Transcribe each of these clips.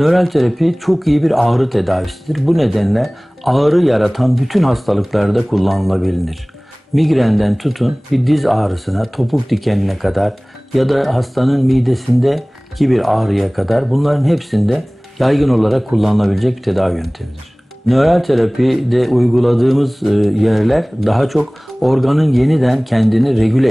Nöral terapi çok iyi bir ağrı tedavisidir. Bu nedenle ağrı yaratan bütün hastalıklarda kullanılabilir. Migrenden tutun bir diz ağrısına, topuk dikenine kadar ya da hastanın midesindeki bir ağrıya kadar bunların hepsinde yaygın olarak kullanılabilecek bir tedavi yöntemidir. Nöral terapide uyguladığımız e, yerler daha çok organın yeniden kendini regüle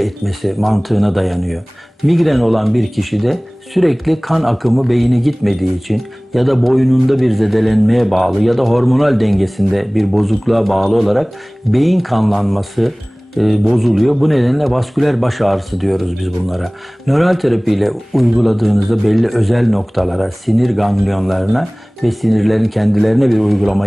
etmesi mantığına dayanıyor. Migren olan bir kişide sürekli kan akımı beyine gitmediği için ya da boynunda bir zedelenmeye bağlı ya da hormonal dengesinde bir bozukluğa bağlı olarak beyin kanlanması e, bozuluyor. Bu nedenle vasküler baş ağrısı diyoruz biz bunlara. Nöral terapiyle uyguladığınızda belli özel noktalara, sinir ganglionlarına ve sinirlerin kendilerine bir uygulama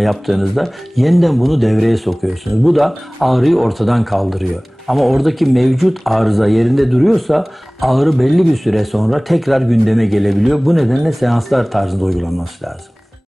yaptığınızda yeniden bunu devreye sokuyorsunuz. Bu da ağrıyı ortadan kaldırıyor. Ama oradaki mevcut arıza yerinde duruyorsa ağrı belli bir süre sonra tekrar gündeme gelebiliyor. Bu nedenle seanslar tarzında uygulanması lazım.